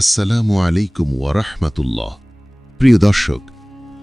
আসসালামু আলাইকুম ওয়ারহমাতুল্লাহ প্রিয় দর্শক,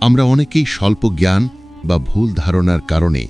আমরা অনেকেই স্বল্প জ্ঞান বা ভুল ধারণার কারণে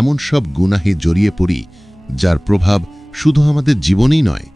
এমন সব গুনাহে জড়িয়ে পড়ি, যার প্রভাব শুধু আমাদের জীবনেই নয়,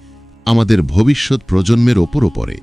আমাদের ভবিষ্যৎ প্রজন্মের ওপরও পড়ে।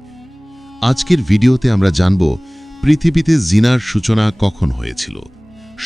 আজকের ভিডিওতে আমরা জানব পৃথিবীতে জিনার সূচনা কখন হয়েছিল,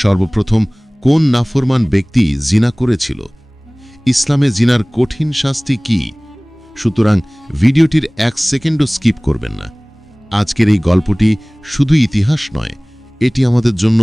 সর্বপ্রথম কোন নাফরমান ব্যক্তি জিনা করেছিল, ইসলামে জিনার কঠিন শাস্তি কী সুতরাং ভিডিওটির এক সেকেন্ডও স্কিপ করবেন না। আজকের এই গল্পটি শুধু ইতিহাস নয়, এটি আমাদের জন্য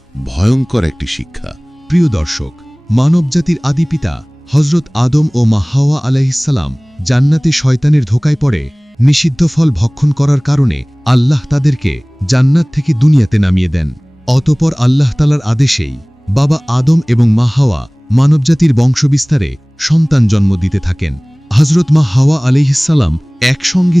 ভয়ঙ্কর একটি শিক্ষা। প্রিয় দর্শক, মানবজাতির আদিপিতা হজরত আদম ও মাহাওয়া আলাইসাল্লাম জান্নাতে শয়তানের ধোকায় পড়ে নিষিদ্ধ ফল ভক্ষণ করার কারণে আল্লাহ তাদেরকে জান্নাত থেকে দুনিয়াতে নামিয়ে দেন। অতপর আল্লাহ তালার আদেশেই বাবা আদম এবং মা হাওয়া মানবজাতির বংশবিস্তারে সন্তান জন্ম দিতে থাকেন। হজরত মা হাওয়া আলাইহিসাল্লাম একসঙ্গে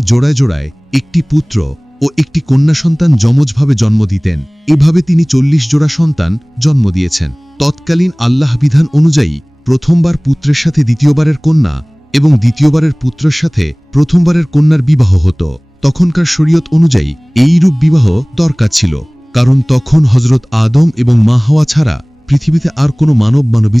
জোড়ায় জোড়ায় একটি পুত্র ও একটি কন্যা সন্তান যমজভাবে জন্ম দিতেন। এভাবে তিনি চল্লিশ জোড়া সন্তান জন্ম দিয়েছেন। তৎকালীন আল্লাহ বিধান অনুযায়ী প্রথমবার পুত্রের সাথে দ্বিতীয়বারের কন্যা এবং দ্বিতীয়বারের পুত্রের সাথে প্রথমবারের কন্যার বিবাহ হতো। তখনকার শরীয়ত অনুযায়ী এই রূপ বিবাহ দরকার ছিল। কারণ তখন হজরত আদম এবং মা হাওয়া ছাড়া পৃথিবীতে আর কোনো মানব মানবী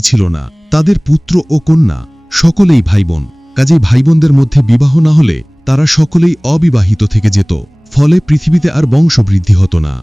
ছিল না। তাদের পুত্র ও কন্যা সকলেই ভাই বোন কাজেই ভাই বোনদের মধ্যে বিবাহ না হলে তারা সকলেই অবিবাহিত থেকে যেত। ফলে পৃথিবীতে আর বংশবৃদ্ধি হতো না।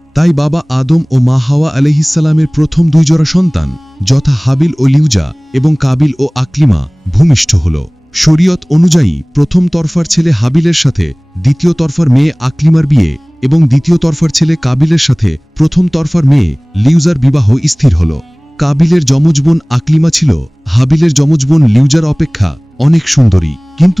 তাই বাবা আদম ও মা হাওয়া আলহিসাল্লামের প্রথম দুই জোড়া সন্তান, যথা হাবিল ও লিউজা এবং কাবিল ও আকলিমা, ভূমিষ্ঠ হল। শরীয়ত অনুযায়ী প্রথম তরফার ছেলে হাবিলের সাথে, দ্বিতীয় তরফার মেয়ে আকলিমার বিয়ে এবং দ্বিতীয় তরফার ছেলে কাবিলের সাথে প্রথম তরফার মেয়ে লিউজার বিবাহ স্থির হল। কাবিলের যমজ বোন আকলিমা ছিল, হাবিলের যমজ বোন লিউজার অপেক্ষা অনেক সুন্দরী, কিন্তু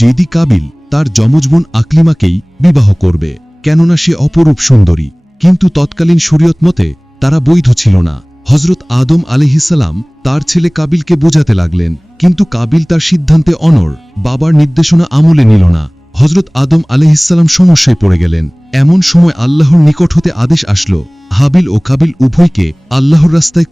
যেদি কাবিল তার যমজ বোন আকলিমাকেই বিবাহ করবে। কেননা সে অপরূপ সুন্দরী, কিন্তু তৎকালীন শরীয়ত মতে তারা বৈধ ছিল না। হজরত আদম আলিহিসাল্লাম তার ছেলে কাবিলকে বোঝাতে লাগলেন, কিন্তু কাবিল তার সিদ্ধান্তে অনর বাবার নির্দেশনা আমলে নিল না। হজরত আদম আলহিসাল্লাম সমস্যায় পড়ে গেলেন। এমন সময় আল্লাহর নিকট হতে আদেশ আসলো, হাবিল ও কাবিল উভয়কে আল্লাহর রাস্তায়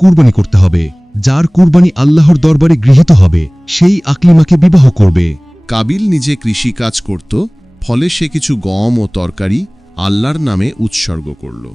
কুরবানি করতে হবে। যার কুরবানি আল্লাহর দরবারে গৃহীত হবে সেই আকলিমাকে বিবাহ করবে। কাবিল নিজে কৃষি কাজ করত ফলে সে কিছু গম ও তরকারি আল্লাহর নামে উৎসর্গ করল।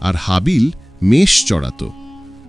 আর হাবিল মেষ চড়াত।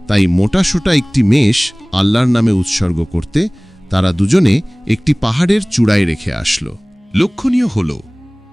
তাই মোটাসোটা একটি মেষ আল্লাহর নামে উৎসর্গ করতে তারা দুজনে একটি পাহাড়ের চূড়ায় রেখে আসলো। লক্ষণীয় হল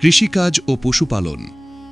কৃষিকাজ ও পশুপালন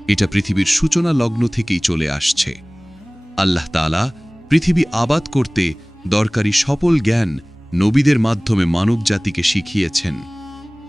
এটা পৃথিবীর সূচনা লগ্ন থেকেই চলে আসছে। আল্লাহ তালা পৃথিবী আবাদ করতে দরকারি সফল জ্ঞান নবীদের মাধ্যমে মানবজাতিকে শিখিয়েছেন।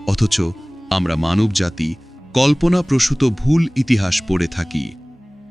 অথচ আমরা মানবজাতি কল্পনাপ্রসূত ভুল ইতিহাস পড়ে থাকি।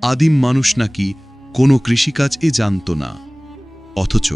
আদিম মানুষ নাকি কোনো কৃষিকাজ এ জানত না। অথচ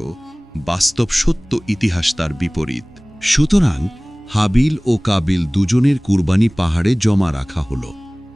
বাস্তব সত্য ইতিহাস তার বিপরীত। সুতরাং হাবিল ও কাবিল দুজনের কুরবানি পাহাড়ে জমা রাখা হল।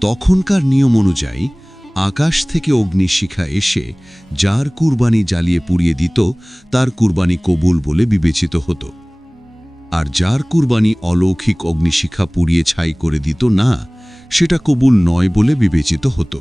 তখনকার নিয়ম অনুযায়ী আকাশ থেকে অগ্নিশিখা এসে যার কুরবানি জ্বালিয়ে পুড়িয়ে দিত, তার কুরবানি কবুল বলে বিবেচিত হতো। আর যার কুরবানি অলৌকিক অগ্নিশিখা পুড়িয়ে ছাই করে দিত না, সেটা কবুল নয় বলে বিবেচিত হতো।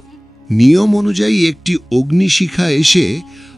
নিয়ম অনুযায়ী একটি অগ্নিশিখা এসে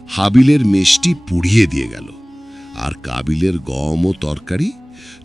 হাবিলের মেষটি পুড়িয়ে দিয়ে গেল, আর কাবিলের গম ও তরকারি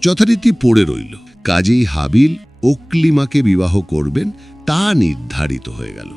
যথারীতি পড়ে রইল। কাজেই হাবিল অক্লিমাকে বিবাহ করবেন তা নির্ধারিত হয়ে গেল।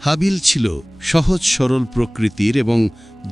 হাবিল ছিল সহজ সরল প্রকৃতির এবং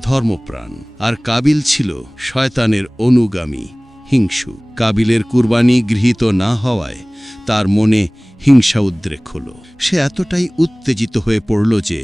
ধর্মপ্রাণ, আর কাবিল ছিল শয়তানের অনুগামী, হিংসু। কাবিলের কুরবানি গৃহীত না হওয়ায় তার মনে হিংসা উদ্রেক হল। সে এতটাই উত্তেজিত হয়ে পড়ল যে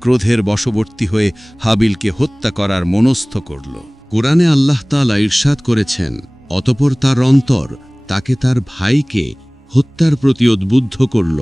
ক্রোধের বশবর্তী হয়ে হাবিলকে হত্যা করার মনস্থ করল। কোরআনে আল্লাহ তাআলা ইরশাদ করেছেন, অতপর তার অন্তর তাকে তার ভাইকে হত্যার প্রতি উদ্বুদ্ধ করল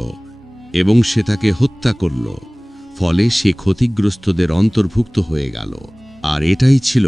এবং সে তাকে হত্যা করল। ফলে সে ক্ষতিগ্রস্তদের অন্তর্ভুক্ত হয়ে গেল। আর এটাই ছিল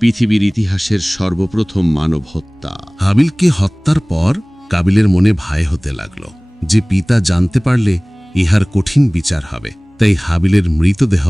পৃথিবীর ইতিহাসের সর্বপ্রথম মানব হত্যা হাবিলকে হত্যার পর কাবিলের মনে ভয় হতে লাগল যে পিতা জানতে পারলে ইহার কঠিন বিচার হবে। তাই হাবিলের মৃতদেহ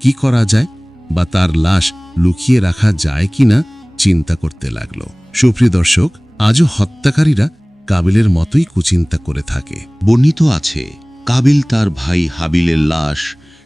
কি করা যায় বা তার লাশ লুকিয়ে রাখা যায় কিনা চিন্তা করতে লাগল। সুপ্রিয় দর্শক আজও হত্যাকারীরা কাবিলের মতোই কুচিন্তা করে থাকে। বর্ণিত আছে কাবিল তার ভাই হাবিলের লাশ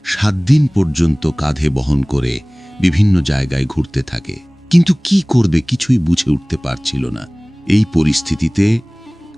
সাত দিন পর্যন্ত কাঁধে বহন করে বিভিন্ন জায়গায় ঘুরতে থাকে। কিন্তু কি করবে কিছুই বুঝে উঠতে পারছিল না। এই পরিস্থিতিতে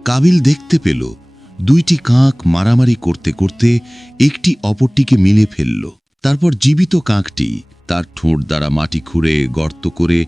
কাবিল দেখতে পেল, দুইটি কাক মারামারি করতে করতে একটি অপরটিকে মিলে ফেলল। তারপর জীবিত কাকটি তার ঠোঁট দ্বারা মাটি খুঁড়ে গর্ত করে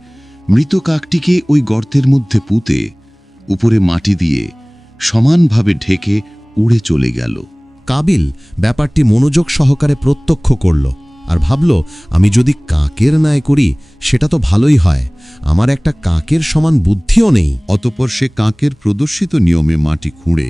মৃত কাকটিকে ওই গর্তের মধ্যে পুঁতে উপরে মাটি দিয়ে সমানভাবে ঢেকে উড়ে চলে গেল। কাবিল ব্যাপারটি মনোযোগ সহকারে প্রত্যক্ষ করল আর ভাবল, আমি যদি কাকের ন্যায় করি, সেটা তো ভালোই হয়। আমার একটা কাকের সমান বুদ্ধিও নেই। অতপর সে কাকের প্রদর্শিত নিয়মে মাটি খুঁড়ে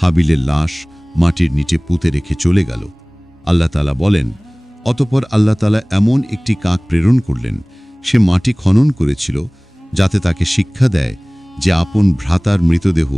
হাবিলের লাশ মাটির নিচে পুঁতে রেখে চলে গেল। আল্লাহ তালা বলেন, অতপর আল্লাহ তালা এমন একটি কাক প্রেরণ করলেন। সে মাটি খনন করেছিল যাতে তাকে শিক্ষা দেয় যে আপন ভ্রাতার মৃতদেহ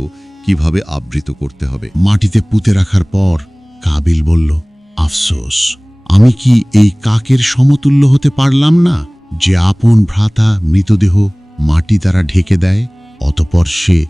কীভাবে আবৃত করতে হবে। মাটিতে পুঁতে রাখার পর কাবিল বলল, আফসোস, আমি কি এই কাকের সমতুল্য হতে পারলাম না? যে আপন ভ্রাতা মৃতদেহ মাটি দ্বারা ঢেকে দেয়, অতপর সে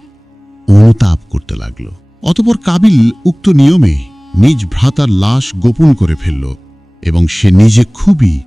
অনুতাপ করতে লাগল। অতপর কাবিল উক্ত নিয়মে নিজ ভ্রাতার লাশ গোপন করে ফেলল এবং সে নিজে খুবই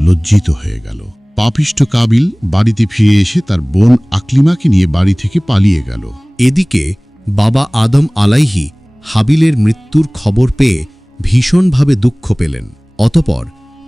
লজ্জিত হয়ে গেল। পাপিষ্ট কাবিল বাড়িতে ফিরে এসে তার বোন আকলিমাকে নিয়ে বাড়ি থেকে পালিয়ে গেল। এদিকে বাবা আদম আলাইহি হাবিলের মৃত্যুর খবর পেয়ে ভীষণভাবে দুঃখ পেলেন। অতপর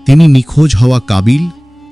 তিনি নিখোঁজ হওয়া কাবিল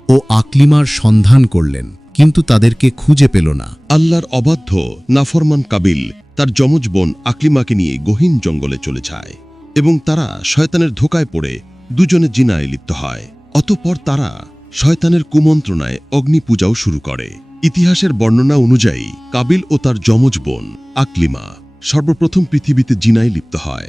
ও আকলিমার সন্ধান করলেন, কিন্তু তাদেরকে খুঁজে পেল না। আল্লাহর অবাধ্য, নাফরমান কাবিল তার যমজ বোন আকলিমাকে নিয়ে গহীন জঙ্গলে চলে যায় এবং তারা শয়তানের ধোকায় পড়ে দুজনে জিনায় লিপ্ত হয়। অতপর তারা শয়তানের কুমন্ত্রণায় অগ্নি পূজাও শুরু করে। ইতিহাসের বর্ণনা অনুযায়ী কাবিল ও তার যমজ বোন আকলিমা সর্বপ্রথম পৃথিবীতে জিনায় লিপ্ত হয়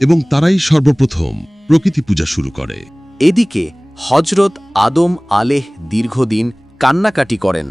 এবং তারাই সর্বপ্রথম প্রকৃতি পূজা শুরু করে। এদিকে হজরত আদম আলেহ দীর্ঘদিন কান্নাকাটি করেন।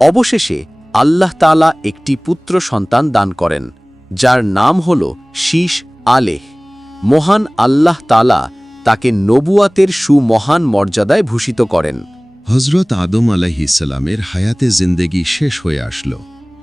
অবশেষে আল্লাহ তাআলা একটি পুত্র সন্তান দান করেন যার নাম হল শীষ আলেহ মহান আল্লাহ তালা তাকে নবুয়াতের সুমহান মর্যাদায় ভূষিত করেন। হজরত আদম আলাহিসাল্লামের হায়াতে জিন্দেগি শেষ হয়ে আসল।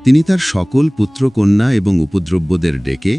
তিনি তার সকল পুত্রকন্যা এবং উপদ্রব্যদের ডেকে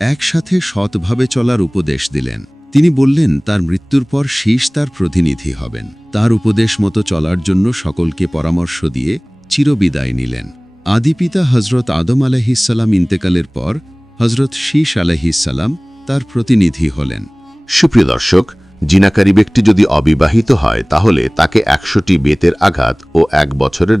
একসাথে সৎভাবে চলার উপদেশ দিলেন। তিনি বললেন, তার মৃত্যুর পর শীষ তার প্রতিনিধি হবেন। তার উপদেশ মতো চলার জন্য সকলকে পরামর্শ দিয়ে চিরবিদায় নিলেন। আদিপিতা হজরত আদম আলাহিসাল্লাম ইন্তেকালের পর হজরত শীষ আলাহিসাল্লাম তার প্রতিনিধি হলেন। সুপ্রিয় দর্শক, জিনাকারী ব্যক্তি যদি অবিবাহিত হয়, তাহলে তাকে একশোটি বেতের আঘাত ও এক বছরের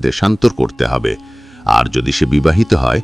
দেশান্তর করতে হবে। আর যদি সে বিবাহিত হয়,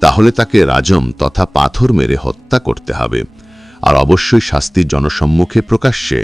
তাহলে তাকে রাজম তথা পাথর মেরে হত্যা করতে হবে। আর অবশ্যই শাস্তি জনসম্মুখে প্রকাশ্যে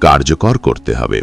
কার্যকর করতে হবে।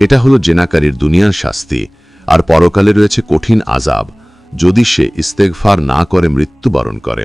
এটা হলো জেনাকারীর দুনিয়ার শাস্তি। আর পরকালে রয়েছে কঠিন আজাব যদি সে ইস্তেগফার না করে মৃত্যুবরণ করে।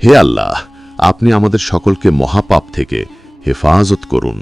হে আল্লাহ, আপনি আমাদের সকলকে মহাপাপ থেকে হেফাজত করুন।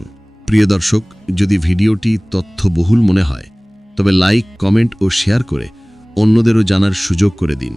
প্রিয় দর্শক, যদি ভিডিওটি তথ্যবহুল মনে হয়, তবে লাইক, কমেন্ট ও শেয়ার করে অন্যদেরও জানার সুযোগ করে দিন।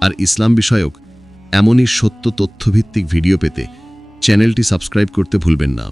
আর ইসলাম বিষয়ক এমনই সত্য তথ্যভিত্তিক ভিডিও পেতে চ্যানেলটি সাবস্ক্রাইব করতে ভুলবেন না।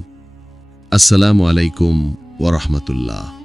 আসসালামু আলাইকুম ওরহমতুল্লাহ